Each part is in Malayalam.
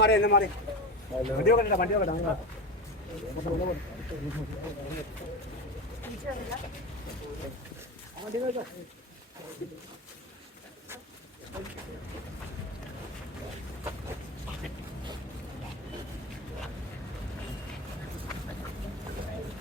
മാറി എന്നെ മാറി. വണ്ടി നോക്കണ്ട വണ്ടി നോക്കണ്ട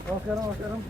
നമസ്കാരം നമസ്കാരം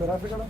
നിരാശക്കണം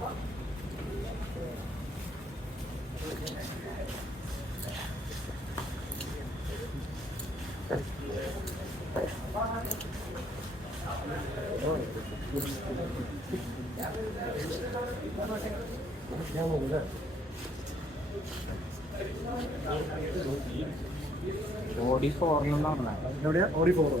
ബോഡി ഫോറിനാണ് എവിടെയാ ഓടി ഫോറോ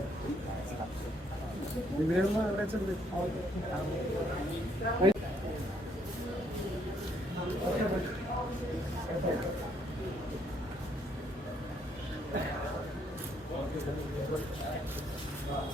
നിങ്ങളൊന്ന് എവിടെ വെച്ചിട്ടുണ്ട് എവിടെയാ സാനിപ്പ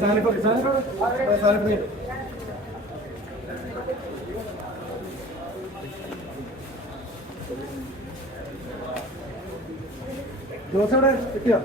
സാനിപ്പ ജോസ് എവിടെ? കിട്ടിയോ